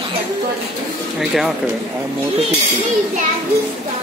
मैं क्या करूँ आप मुँह तो ठीक